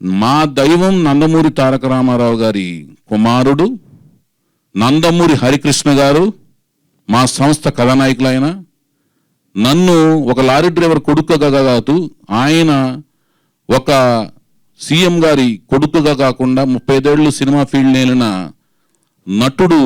మా దైవం నందమూరి తారక రామారావు గారి కుమారుడు నందమూరి హరికృష్ణ గారు మా సంస్థ కథానాయకులైన నన్ను ఒక లారీ డ్రైవర్ కొడుకుగా కాదు ఆయన ఒక సీఎం గారి కొడుకుగా కాకుండా ముప్పై ఐదేళ్ళు సినిమా ఫీల్డ్ నేలిన నటుడు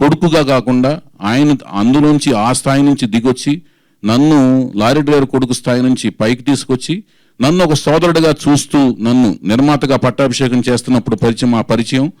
కొడుకుగా కాకుండా ఆయన అందులోంచి ఆ స్థాయి నుంచి దిగొచ్చి నన్ను లారీ డ్రైవర్ కొడుకు స్థాయి నుంచి పైకి తీసుకొచ్చి నన్ను ఒక సోదరుడిగా చూస్తూ నన్ను నిర్మాతగా పట్టాభిషేకం చేస్తున్నప్పుడు పరిచయం ఆ పరిచయం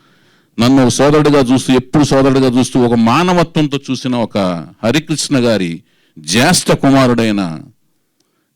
నన్ను ఒక సోదరుడిగా చూస్తూ ఎప్పుడు సోదరుడిగా చూస్తూ ఒక మానవత్వంతో చూసిన ఒక హరికృష్ణ గారి జ్యేష్ఠ కుమారుడైన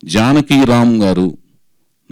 జానకీరామ్ గారు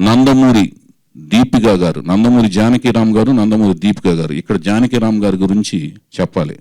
నందమూరి దీపిక గారు. నందమూరి జానకీరామ్ గారు నందమూరి దీపిక గారు. ఇక్కడ జానకీరామ్ గారి గురించి చెప్పాలి.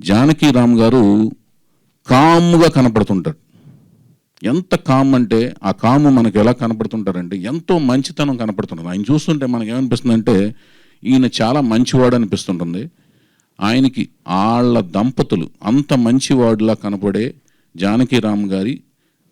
జానకీరామ్ గారు కామ్గా కనపడుతుంటాడు. ఎంత కామ్ అంటే ఆ కాము మనకు ఎలా కనపడుతుంటారంటే ఎంతో మంచితనం కనపడుతుంటుంది ఆయన చూస్తుంటే మనకి ఏమనిపిస్తుందంటే ఈయన చాలా మంచివాడు అనిపిస్తుంటుంది. ఆయనకి వాళ్ళ దంపతులు అంత మంచివాడులా కనపడే జానకీరామ్ గారి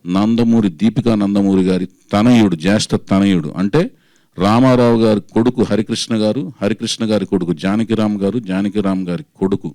నందమూరి దీపికా నందమూరి గారి తనయుడు జ్యేష్ఠ తనయుడు. అంటే రామారావు గారి కొడుకు హరికృష్ణ గారు హరికృష్ణ గారి కొడుకు జానకిరామ్ గారు జానకిరామ్ గారి కొడుకు.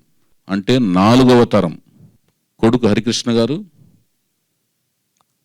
అంటే నాలుగవ తరం కొడుకు హరికృష్ణ గారు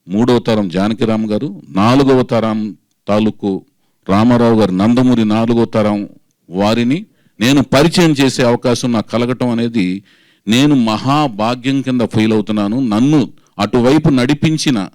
మూడవ తరం జానకిరామ్ గారు నాలుగవ తరం తాలూకు రామారావు గారు నందమూరి నాలుగవ తరం వారిని నేను పరిచయం చేసే అవకాశం నాకు కలగటం అనేది నేను మహాభాగ్యం కింద ఫెయిల్ అవుతున్నాను. నన్ను అటువైపు నడిపించిన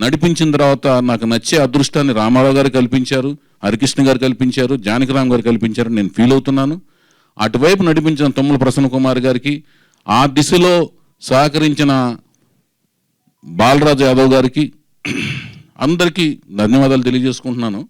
నడిపించిన తర్వాత నాకు నచ్చే అదృష్టాన్ని రామారావు గారు కల్పించారు హరికృష్ణ గారు కల్పించారు జానకిరామ్ గారు కల్పించారు నేను ఫీల్ అవుతున్నాను. అటువైపు నడిపించిన తమ్ముల ప్రసన్న కుమార్ గారికి ఆ దిశలో సహకరించిన బాలరాజు యాదవ్ గారికి అందరికీ ధన్యవాదాలు తెలియజేసుకుంటున్నాను.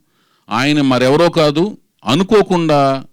ఆయన మరెవరో కాదు అనుకోకుండా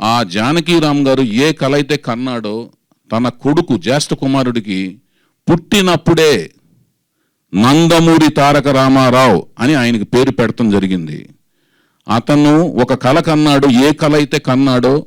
ఆ జానకీరామ్ గారు ఏ కళ అయితే కన్నాడో తన కొడుకు జ్యేష్ఠ కుమారుడికి పుట్టినప్పుడే నందమూరి తారక రామారావు అని ఆయనకి పేరు పెడతాం జరిగింది. అతను ఒక కళ కన్నాడు ఏ కళ అయితే కన్నాడో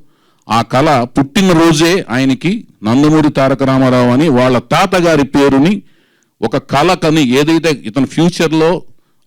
ఆ కళ పుట్టినరోజే ఆయనకి నందమూరి తారక రామారావు అని వాళ్ళ తాతగారి పేరుని ఒక కళ కని ఏదైతే ఇతను ఫ్యూచర్లో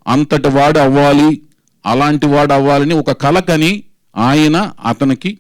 అంతటి వాడు అవ్వాలి అలాంటి వాడు అవ్వాలని ఒక కళ కని ఆయన అతనికి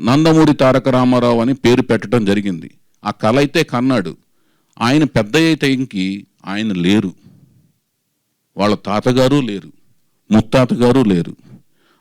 నందమూరి తారక రామారావు అని పేరు పెట్టడం జరిగింది. ఆ కళ అయితే కన్నాడు. ఆయన పెద్ద అయితే ఇంకి ఆయన లేరు. వాళ్ళ తాతగారు లేరు. ముత్తాతగారు లేరు.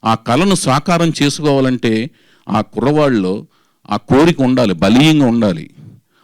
ఆ కళను సాకారం చేసుకోవాలంటే ఆ కుర్రవాళ్ళలో ఆ కోరిక ఉండాలి బలీయంగా ఉండాలి.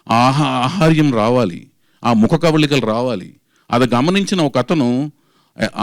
ఆహా ఆహార్యం రావాలి. ఆ ముఖ కవళికలు రావాలి. అది గమనించిన ఒక అతను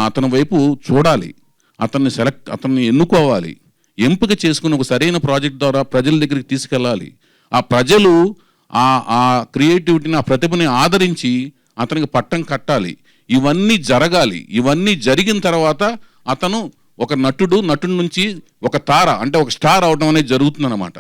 అతని వైపు చూడాలి. అతన్ని సెలెక్ట్ అతన్ని ఎన్నుకోవాలి. ఎంపిక చేసుకుని ఒక సరైన ప్రాజెక్ట్ ద్వారా ప్రజల దగ్గరికి తీసుకెళ్ళాలి. ఆ ప్రజలు ఆ ఆ క్రియేటివిటీని ఆ ప్రతిభని ఆదరించి అతనికి పట్టం కట్టాలి. ఇవన్నీ జరగాలి. ఇవన్నీ జరిగిన తర్వాత అతను ఒక నటుడు నటుడి నుంచి ఒక తార అంటే ఒక స్టార్ అవడం అనేది జరుగుతుందన్నమాట.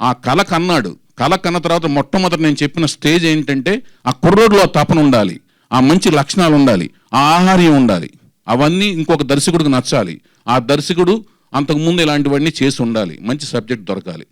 ఆ కళ కన్నాడు. కళ కన్న తర్వాత మొట్టమొదటి నేను చెప్పిన స్టేజ్ ఏంటంటే ఆ కుర్రోడ్లో తపన ఉండాలి. ఆ మంచి లక్షణాలు ఉండాలి. ఆ ఆహార్యం ఉండాలి. అవన్నీ ఇంకొక దర్శకుడికి నచ్చాలి. ఆ దర్శకుడు అంతకుముందు ఇలాంటివన్నీ చేసి ఉండాలి. మంచి సబ్జెక్ట్ దొరకాలి.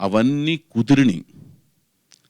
అవన్నీ కుదిరిని.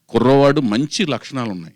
కుర్రవాడు మంచి లక్షణాలు ఉన్నాయి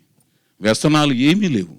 వ్యసనాలు ఏమీ లేవు.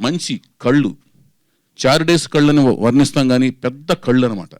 మంచి కళ్ళు. చారిడేస్ కళ్ళని వర్ణిస్తాం కానీ పెద్ద కళ్ళు అనమాట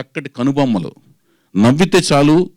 చక్కటి కనుబొమ్మలు. నవ్వితే చాలు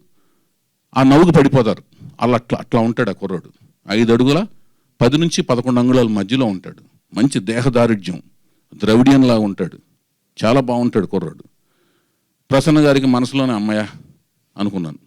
ఆ నవ్వుకు పడిపోతారు. అలా అట్లా అట్లా ఉంటాడు ఆ కుర్రాడు. ఐదు అడుగుల పది నుంచి పదకొండు అంగుళాల మధ్యలో ఉంటాడు. మంచి దేహదారుఢ్యం ద్రవిడియన్లా ఉంటాడు. చాలా బాగుంటాడు కుర్రాడు. ప్రసన్న గారికి మనసులోనే అమ్మయ్య అనుకున్నాను.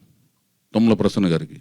తొమ్మల ప్రసన్న గారికి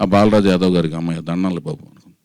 ఆ బాలరాజు యాదవ్ గారికి అమ్మాయ దండాల బాబు అనుకున్నాను.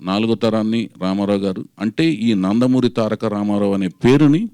నాలుగో తరాన్ని రామారావు గారు అంటే ఈ నందమూరి తారక రామారావు అనే పేరుని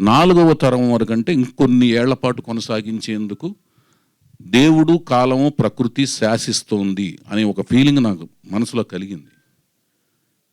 నాలుగవ తరం వరకు అంటే ఇంకొన్ని ఏళ్ళ పాటు కొనసాగించేందుకు దేవుడు కాలము ప్రకృతి శాసిస్తోంది అనే ఒక ఫీలింగ్ నాకు మనసులో కలిగింది.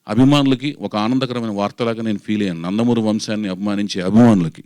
అభిమానులకి ఒక ఆనందకరమైన వార్తలాగా నేను ఫీల్ అయ్యాను. నందమూరి వంశాన్ని అభిమానించే అభిమానులకి.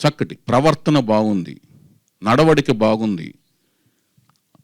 చక్కటి ప్రవర్తన బాగుంది. నడవడిక బాగుంది.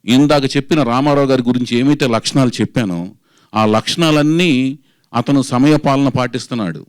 ఇందాక చెప్పిన రామారావు గారి గురించి ఏమైతే లక్షణాలు చెప్పానో ఆ లక్షణాలన్నీ అతను సమయపాలన పాటిస్తున్నాడు.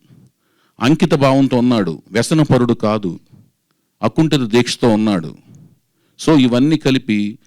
అంకిత భావంతో ఉన్నాడు. వ్యసనపరుడు కాదు. అకుంఠిత దీక్షతో ఉన్నాడు. సో ఇవన్నీ కలిపి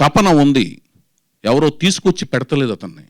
తపన ఉంది. ఎవరో తీసుకొచ్చి పెడతలేదు అతన్ని.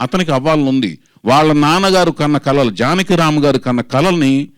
అతనికి అవ్వాలని ఉంది. వాళ్ళ నాన్నగారు కన్న కళలు జానకిరామ్ గారు కన్న కళల్ని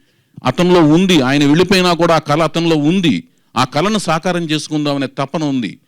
అతనిలో ఉంది. ఆయన వెళ్ళిపోయినా కూడా ఆ కళ అతనిలో ఉంది. ఆ కళను సాకారం చేసుకుందామనే తపన ఉంది.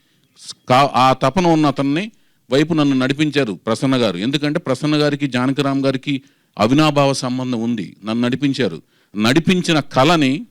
కా- ఆ తపన ఉన్న అతన్ని వైపు నన్ను నడిపించారు ప్రసన్న గారు. ఎందుకంటే ప్రసన్న గారికి జానకిరామ్ గారికి అవినాభావ సంబంధం ఉంది. నన్ను నడిపించారు. నడిపించిన కళని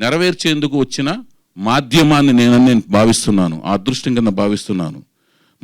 నెరవేర్చేందుకు వచ్చిన మాధ్యమాన్ని నేను నేను భావిస్తున్నాను ఆ అదృష్టం కింద భావిస్తున్నాను.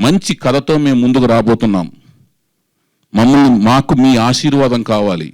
మంచి కథతో మేము ముందుకు రాబోతున్నాం. మమ్మల్ని మాకు మీ ఆశీర్వాదం కావాలి.